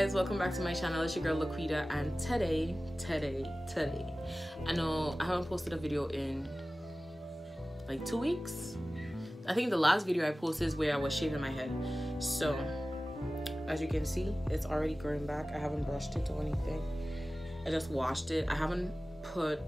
guys welcome back to my channel. It's your girl Laquida and today today today i know i haven't posted a video in like two weeks. I think the last video i posted is where i was shaving my head. So as you can see it's already growing back. I haven't brushed it or anything. I just washed it. I haven't put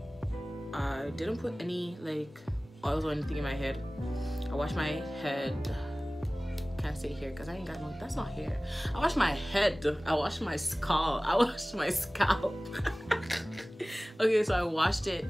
i didn't put any like oils or anything in my head. I washed my head can't say hair because I ain't got no that's not hair. I wash my head. I wash my scalp. I wash my scalp. okay, so I washed it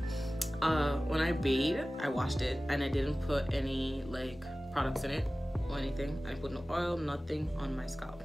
uh when I bathed, I washed it and I didn't put any like products in it or anything. I put no oil, nothing on my scalp.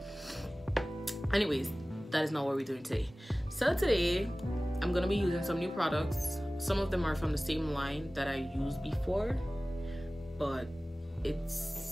Anyways, that is not what we're doing today. So today I'm gonna be using some new products. Some of them are from the same line that I used before, but it's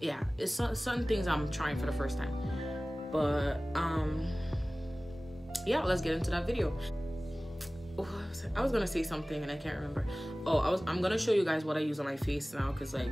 yeah, it's certain things I'm trying for the first time. But um, yeah, let's get into that video. Oh, I was gonna say something and I can't remember. Oh, I was. I'm gonna show you guys what I use on my face now, cause like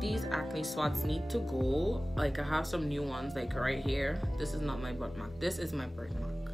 these acne spots need to go. Like I have some new ones, like right here. This is not my birthmark. This is my birthmark.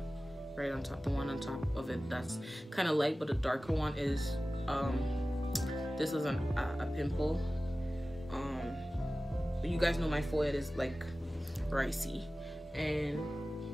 Right on top, the one on top of it that's kind of light, but the darker one is um. This is an, a, a pimple you guys know my forehead is like ricey. And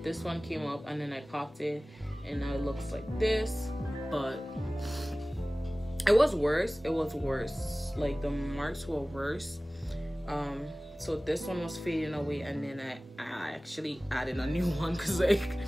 this one came up and then I popped it and now it looks like this but it was worse. It was worse. Like the marks were worse. Um so this one was fading away and then I, I actually added a new one because like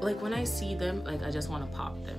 like when I see them like I just want to pop them.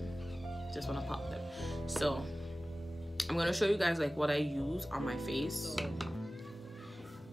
Just want to pop them. So I'm gonna show you guys like what I use on my face. so,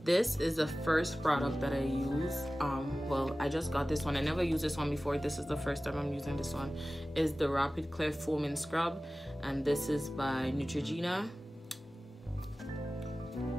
this is the first product that I use. Um, well, I just got this one. I never used this one before. This is the first time I'm using this one. Is the Rapid Clear Foaming Scrub. And this is by Neutrogena.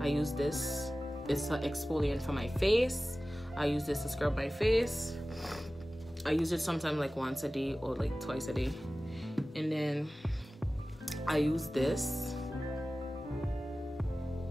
I use this. It's an exfoliant for my face. I use this to scrub my face. I use it sometimes like once a day or like twice a day. And then I use this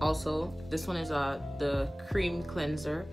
also this one is uh the cream cleanser.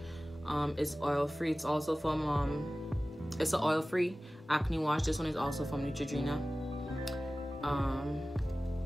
Um it's oil free it's also from um it's an oil free acne wash. This one is also from neutrogena. Um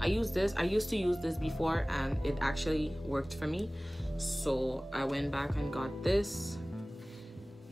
i use this i used to use this before and it actually worked for me. So i went back and got this.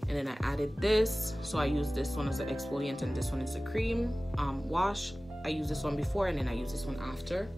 And then i added this. So i use this one as an exfoliant and this one is a cream um wash. I used this one before and then i use this one after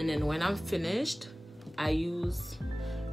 and then when I'm finished I use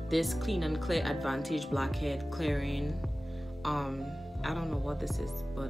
this clean and clear advantage blackhead clearing. Um I don't know what this is but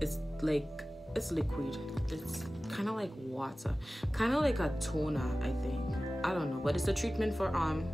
it's like it's liquid. It's kind of like water. Kind of like a toner I think. I don't know but it's a treatment for um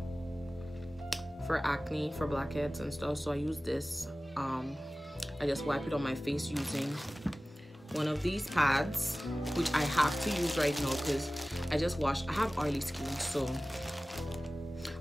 for acne for blackheads and stuff. So I use this um I just wipe it on my face using one of these pads which I have to use right now because I just washed I have oily skin so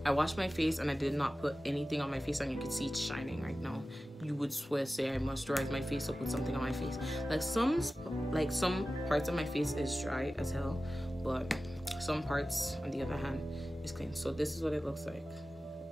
I washed my face and I did not put anything on my face and you can see it's shining right now. You would swear say I moisturize my face or put something on my face. Like some like some parts of my face is dry as hell but some parts on the other hand is clean. So this is what it looks like.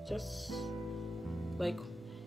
Just like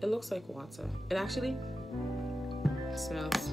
it looks like water. It actually smells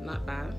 not bad.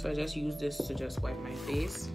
So I just use this to just wipe my face.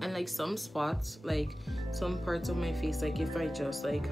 And like some spots, like some parts of my face, like if I just like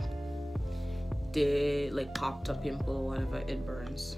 did like popped a pimple or whatever, it burns.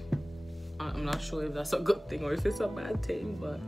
I'm not sure if that's a good thing or if it's a bad thing, but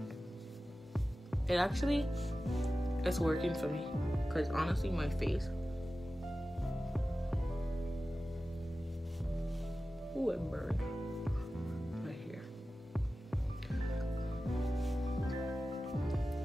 it actually it's working for me. Cause honestly, my face. Ooh, it burned right here.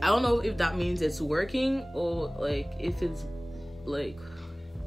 I don't know if that means it's working or like if it's like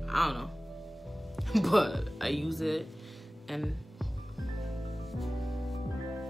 I don't know. But I use it and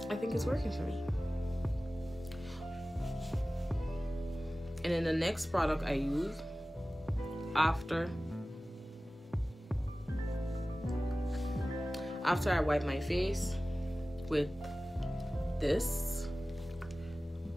I think it's working for me. and then the next product I use after after I wipe my face with this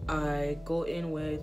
I go in with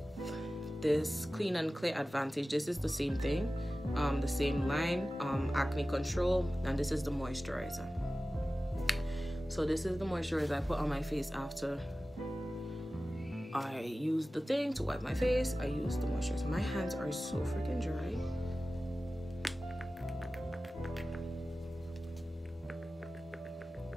this clean and clear advantage. This is the same thing um, the same line um, acne control and this is the moisturizer. So this is the moisturizer I put on my face after I use the thing to wipe my face. I use the moisturizer. My hands are so freaking dry.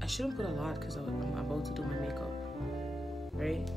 I shouldn't put a lot because I'm about to do my makeup, right?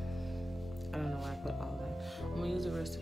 I don't know why I put all that. I'm gonna use the rest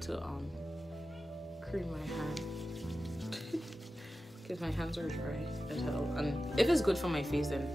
to, to um cream my hand because my hands are dry as hell. And if it's good for my face, then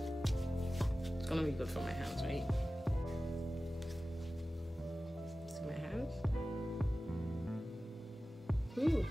gonna be good for my hands, right? See my hands? Ooh.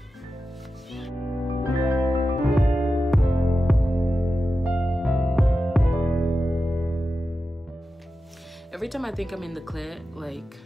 Every time I think I'm in the clear, like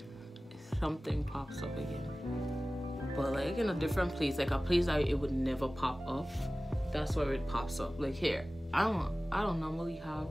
something pops up again. But like in a different place, like a place that it would never pop up, that's where it pops up. Like here, I don't, I don't normally have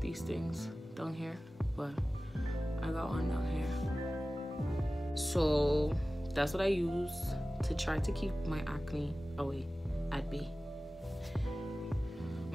these things down here, but I got one down here. So that's what I use to try to keep my acne away at bay.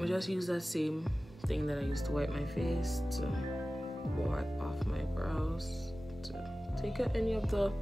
I just use that same thing that I used to wipe my face to wipe off my brows to take out any of the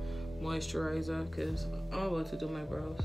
moisturizer because I'm about to do my brows.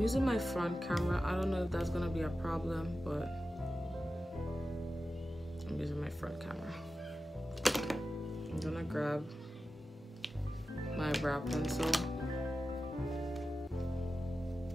I'm using my front camera. I don't know if that's gonna be a problem, but I'm using my front camera. I'm gonna grab my brow pencil.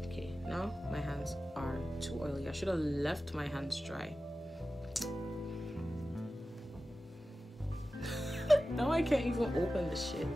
Okay, now my hands are too oily. I should have left my hands dry. now I can't even open the shit.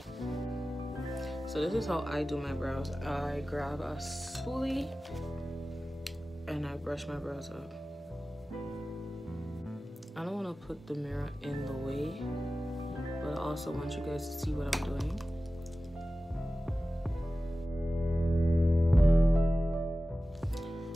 So this is how I do my brows. I grab a spoolie and I brush my brows up. I don't want to put the mirror in the way, but I also want you guys to see what I'm doing.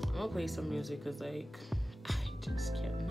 I'm gonna play some music because like, I just cannot.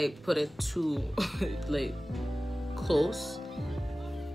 Like put it too like close.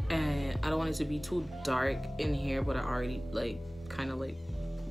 And I don't want it to be too dark in here but I already like kind of like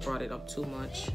brought it up too much.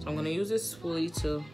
So I'm gonna use this spoolie to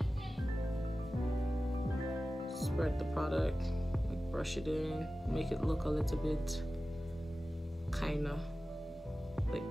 spread the product like brush it in make it look a little bit kind of like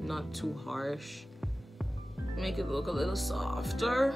not too harsh. Make it look a little softer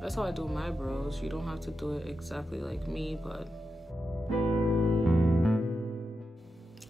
that's how I do my brows. You don't have to do it exactly like me, but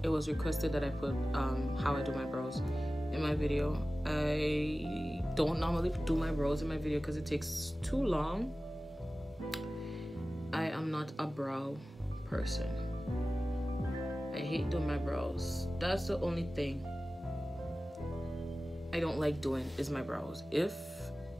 it was requested that I put um, how I do my brows in my video. I don't normally do my brows in my video because it takes too long. I am not a brow person. I hate doing my brows. That's the only thing I don't like doing is my brows. If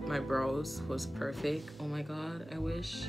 my brows was perfect. Oh my god i wish.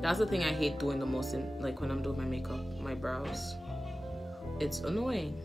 That's the thing i hate doing the most in like when i'm doing my makeup my brows. It's annoying.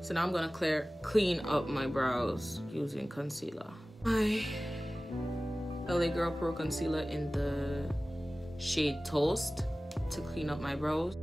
So now i'm gonna clear clean up my brows using concealer. My la girl pro concealer in the shade toast to clean up my brows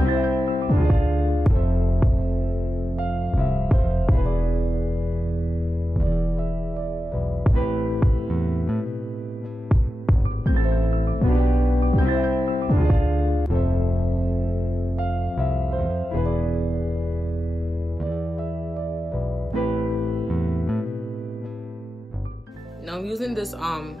using this um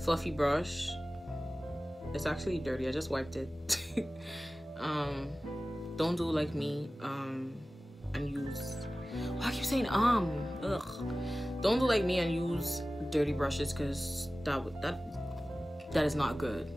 fluffy brush. It's actually dirty. I just wiped it. um, don't do like me. Um, and use. Why I keep saying um? Ugh. Don't do like me and use dirty brushes because that that that is not good.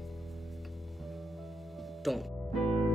Don't.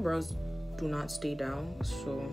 Yeah my brows do not stay down so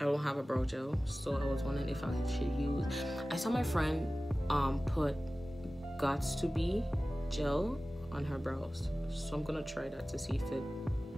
I don't have a brow gel. So I was wondering if I should use I saw my friend um put Got to be gel on her brows. So I'm gonna try that to see if it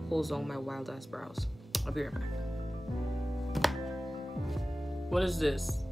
holds on my wild ass brows. I'll be right back. What is this?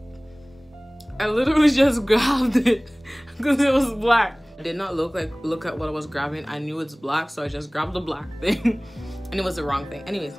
I literally just grabbed it because it was black. I did not look like look at what I was grabbing. I knew it's black, so I just grabbed the black thing, and it was the wrong thing. Anyways,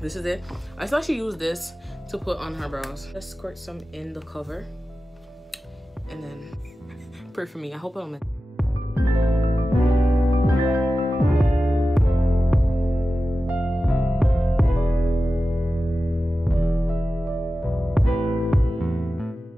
this is it. I thought she used this to put on her brows. Just squirt some in the cover, and then pray for me. I hope I don't.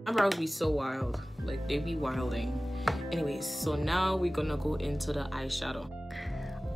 My brows be so wild, like they be wilding anyways so now we're gonna go into the eyeshadow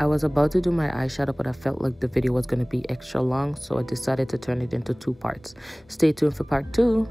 I was about to do my eyeshadow, but I felt like the video was going to be extra long, so I decided to turn it into two parts. Stay tuned for part two.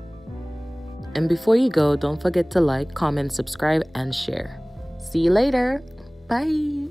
And before you go, don't forget to like, comment, subscribe, and share. See you later. Bye.